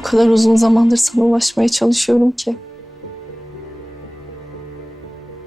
O kadar uzun zamandır sana ulaşmaya çalışıyorum ki.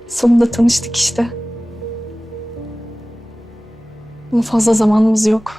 Sonunda tanıştık işte. Ama fazla zamanımız yok.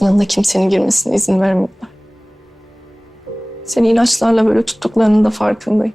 Yanına kimsenin girmesine izin vermiyorlar. Seni ilaçlarla böyle tuttuklarının da farkındayım.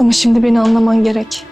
Ama şimdi beni anlaman gerek.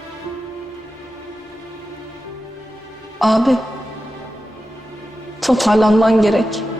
Abi. Toparlanman gerek.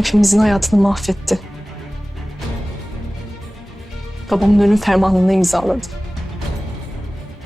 Hepimizin hayatını mahvetti. Babamın ölüm fermanını imzaladı.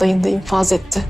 Dayın da infaz etti.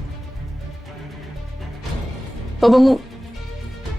Babamın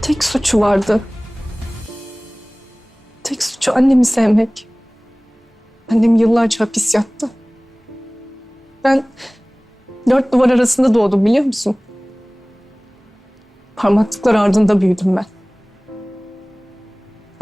tek suçu vardı. Tek suçu annemi sevmek. Annem yıllarca hapis yattı. Ben dört duvar arasında doğdum biliyor musun? Parmaklıklar ardında büyüdüm ben.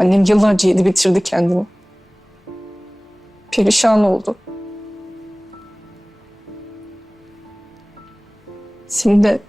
Annem yıllarca yedi bitirdi kendini. Perişan oldu. Seni de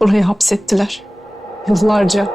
buraya hapsettiler. Yıllarca.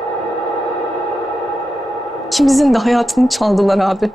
İkimizin de hayatını çaldılar abi.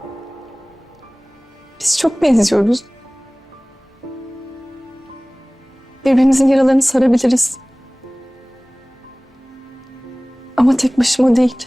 Biz çok benziyoruz. Birbirimizin yaralarını sarabiliriz. Ama tek başıma değil.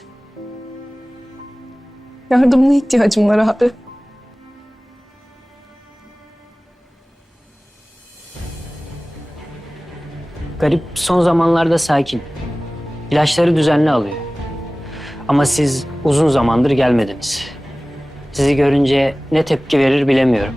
Yardımına ihtiyacım var abi. Garip son zamanlarda sakin. İlaçları düzenli alıyor. Ama siz uzun zamandır gelmediniz. Sizi görünce ne tepki verir bilemiyorum.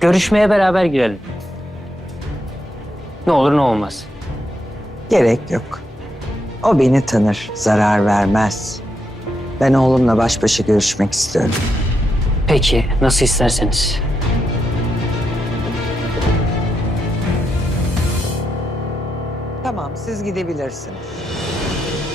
Görüşmeye beraber girelim. Ne olur ne olmaz. Gerek yok. O beni tanır, zarar vermez. Ben oğlumla baş başa görüşmek istiyorum. Peki, nasıl isterseniz. Tamam, siz gidebilirsiniz.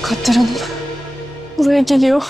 Kader Hanım buraya geliyor.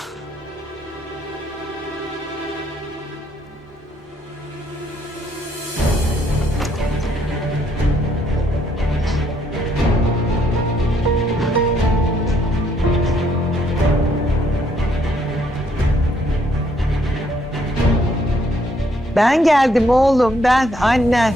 Ben geldim oğlum, ben annen.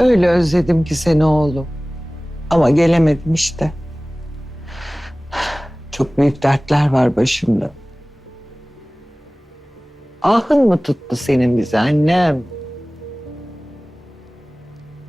Öyle özledim ki seni oğlum. Ama gelemedim işte. Çok büyük dertler var başımda. Ahın mı tuttu senin bize annem?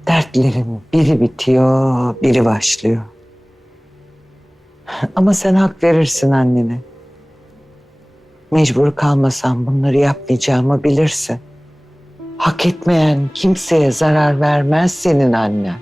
Dertlerin biri bitiyor, biri başlıyor. Ama sen hak verirsin annene. Mecbur kalmasam bunları yapmayacağımı bilirsin. Hak etmeyen kimseye zarar vermez senin annen.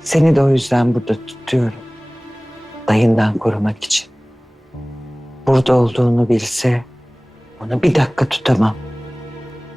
Seni de o yüzden burada tutuyorum. Dayından korumak için. Burada olduğunu bilse onu bir dakika tutamam.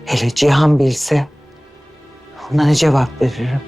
Hele Cihan bilse ona ne cevap veririm?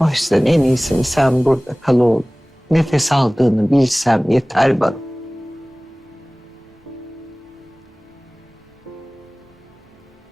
O yüzden en iyisini sen burada kal oğlum. Nefes aldığını bilsem yeter bana.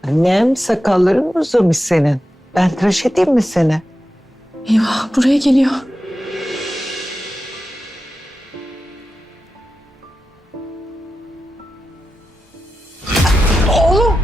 Annem sakalların mı uzamış senin? Ben tıraş edeyim mi seni? Eyvah buraya geliyor. Oğlum!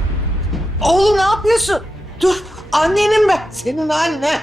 Oğlum! yapıyorsun? Dur annenim ben senin anne.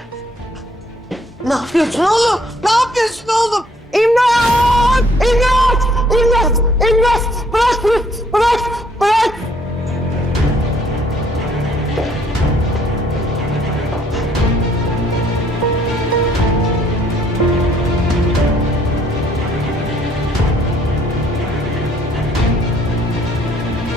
Ne yapıyorsun oğlum? Ne yapıyorsun oğlum? İmdat! İmdat! İmdat! İmdat! Bırak bırak! Bırak! Bırak!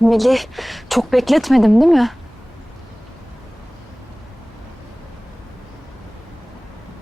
Melih çok bekletmedim değil mi?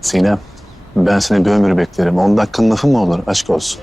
Sinem, ben seni bir ömür beklerim. 10 dakikanın lafı mı olur? Aşk olsun.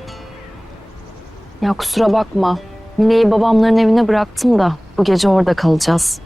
Ya kusura bakma. Mine'yi babamların evine bıraktım da bu gece orada kalacağız.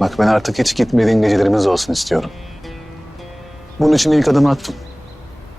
Bak ben artık hiç gitmediğin gecelerimiz olsun istiyorum. Bunun için ilk adımı attım.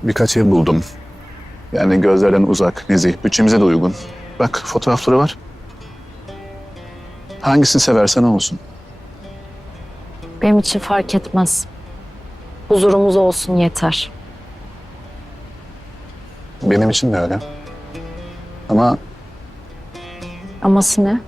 Birkaç ev buldum. Yani gözlerden uzak, nezih, bütçemize de uygun. Bak fotoğrafları var. Hangisini seversen olsun. Benim için fark etmez. Huzurumuz olsun yeter. Benim için de öyle. Ama Aması ne?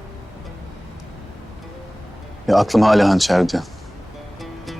ya aklım hala hançerdi.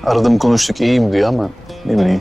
Aradım konuştuk iyiyim diyor ama ne bileyim.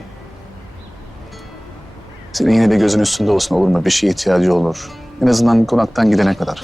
Senin yine de gözün üstünde olsun olur mu? Bir şeye ihtiyacı olur. En azından konaktan gidene kadar.